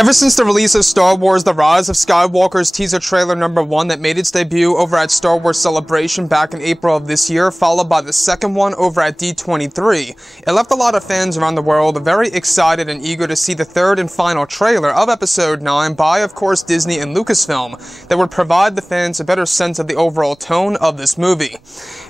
Ever since the release of Star Wars The Rise of Skywalker's teaser trailer number one that made its debut over at Star Wars Celebration back in April of this year, followed by the second one over at D23, it left a lot of fans around the world very excited and eager to see the third and final trailer of Episode 9 by, of course, Disney and Lucasfilm that would provide the fans a better sense of the overall tone of this movie.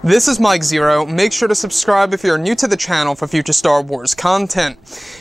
This is Mike Zeroh. Make sure to subscribe if you're new to the channel for future Star Wars content.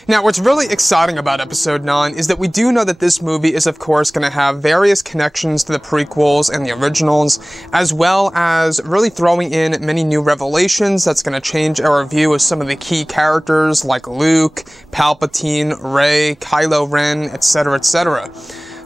Now, what's really exciting about Episode 9 is that we do know that this movie is, of course, going to have various connections to the prequels and the originals, as well as really throwing in many new revelations that's going to change our view of some of the key characters like Luke, Palpatine, Rey, Kylo Ren, etc., etc.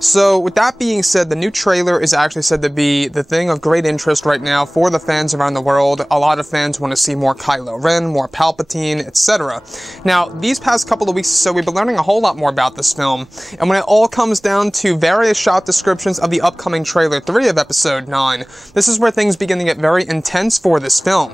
So, with that being said, the new trailer is actually said to be the thing of great interest right now for the fans around the world. A lot of fans want to see more Kylo Ren, more Palpatine, etc. Now, these past couple of weeks so, we've been learning a whole lot more about this film, and when it all comes down to various shot descriptions of the upcoming trailer 3 of Episode 9, this is where things begin to get very intense for this film.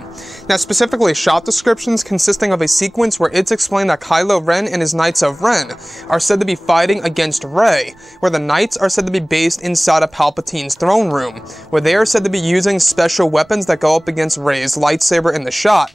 Now, specifically, shot descriptions consisting of a sequence where it's explained that Kylo Ren and his Knights of Ren are said to be fighting against Rey, where the Knights Knights are said to be based inside of Palpatine's throne room, where they are said to be using special weapons that go up against Rey's lightsaber in the shot.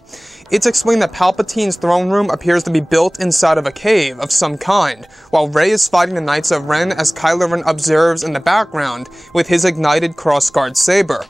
It's explained that Palpatine's throne room appears to be built inside of a cave of some kind, while Rey is fighting the Knights of Ren as Kylo Ren observes in the background with his ignited crossguard saber.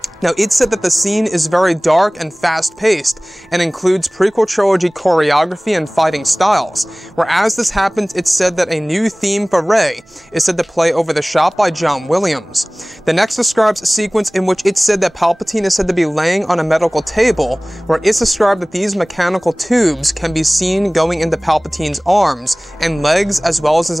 Now, it's said that the scene is very dark and fast-paced, and includes prequel trilogy choreography and fighting styles, where as this happens, it's said that a new theme for Rey is said to play over the shot by John Williams. The next describes a sequence in which it's said that Palpatine is said to be laying on a medical table, where it's described that these mechanical tubes can be seen going into Palpatine's arms and legs as well as his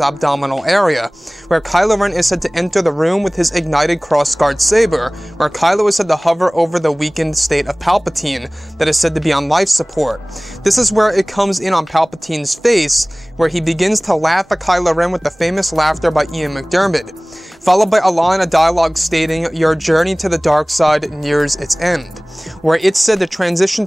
abdominal area, where Kylo Ren is said to enter the room with his ignited crossguard saber, where Kylo is said to hover over the weakened state of Palpatine that is said to be on life support. This is where it comes in on Palpatine's face, where he begins to laugh at Kylo Ren with the famous laughter by Ian McDiarmid followed by a line of dialogue stating, Your journey to the dark side nears its end, where it's said to transition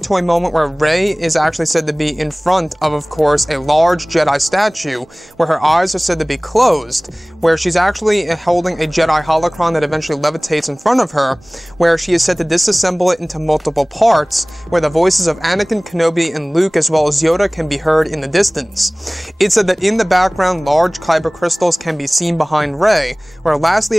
to a moment where Rey is actually said to be in front of, of course, a large Jedi statue, where her eyes are said to be closed, where she's actually holding a Jedi holocron that eventually levitates in front of her, where she is said to disassemble it into multiple parts, where the voices of Anakin, Kenobi, and Luke, as well as Yoda, can be heard in the distance. It's said that in the background, large kyber crystals can be seen behind Rey, where lastly,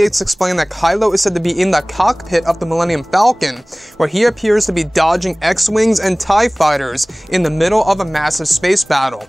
it's explained that Kylo is said to be in the cockpit of the Millennium Falcon, where he appears to be dodging X-Wings and TIE fighters in the middle of a massive space battle.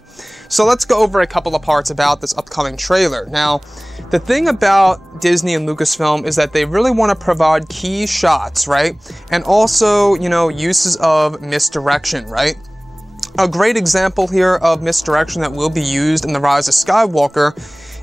So let's go over a couple of parts about this upcoming trailer. Now, the thing about Disney and Lucasfilm is that they really want to provide key shots, right? And also, you know, uses of misdirection, right? A great example here of misdirection that will be used in The Rise of Skywalker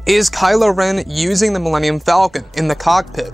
is Kylo Ren using the Millennium Falcon in the cockpit,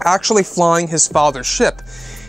actually flying his father's ship.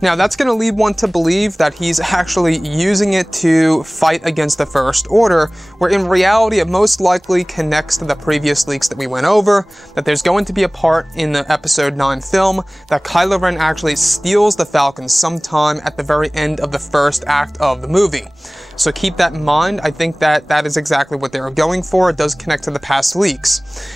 Now, that's going to lead one to believe that he's actually using it to fight against the First Order, where in reality it most likely connects to the previous leaks that we went over, that there's going to be a part in the Episode 9 film that Kylo Ren actually steals the Falcon sometime at the very end of the first act of the movie. So keep that in mind. I think that that is exactly what they are going for. It does connect to the past leaks.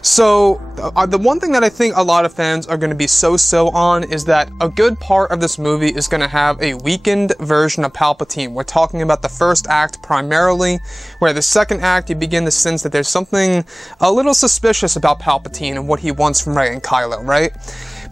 So, uh, the one thing that I think a lot of fans are going to be so-so on is that a good part of this movie is going to have a weakened version of Palpatine. We're talking about the first act primarily, where the second act you begin to sense that there's something a little suspicious about Palpatine and what he wants from Rey and Kylo, right?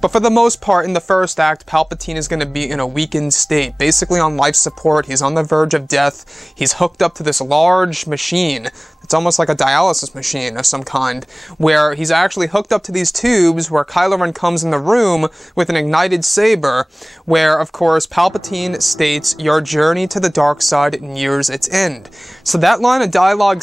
But for the most part, in the first act, Palpatine is going to be in a weakened state, basically on life support. He's on the verge of death. He's hooked up to this large machine it's almost like a dialysis machine of some kind, where he's actually hooked up to these tubes where Kylo Ren comes in the room with an ignited saber, where, of course, Palpatine states, Your journey to the dark side nears its end. So that line of dialogue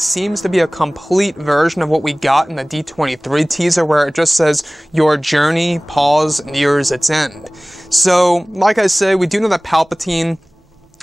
seems to be a complete version of what we got in the D23 teaser, where it just says, Your journey, pause, nears its end. So, like I say, we do know that Palpatine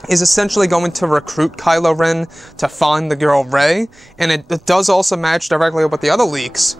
is essentially going to recruit Kylo Ren to find the girl Rey, and it, it does also match directly with the other leaks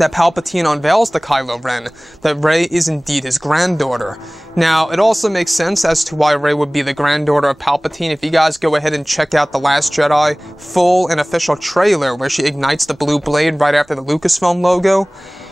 that Palpatine unveils to Kylo Ren that Rey is indeed his granddaughter. Now, it also makes sense as to why Rey would be the granddaughter of Palpatine. If you guys go ahead and check out The Last Jedi full and official trailer where she ignites the blue blade right after the Lucasfilm logo,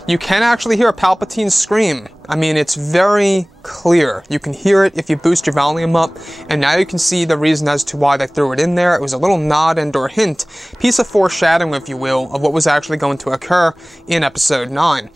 you can actually hear Palpatine scream. I mean, it's very clear. You can hear it if you boost your volume up, and now you can see the reason as to why they threw it in there. It was a little nod and or hint, piece of foreshadowing, if you will, of what was actually going to occur in Episode 9.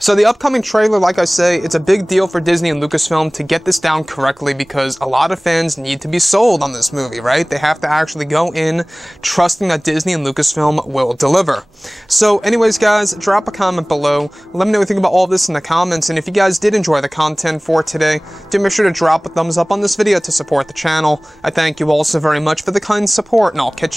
So the upcoming trailer, like I say, it's a big deal for Disney and Lucasfilm to get this down correctly because a lot of fans need to be sold on this movie, right? They have to actually go in trusting that Disney and Lucasfilm will deliver. So anyways, guys, drop a comment below. Let me know what you think about all this in the comments, and if you guys did enjoy the content for today, do make sure to drop a thumbs up on this video to support the channel. I thank you all so very much for the kind support, and I'll catch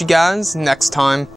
you guys next time.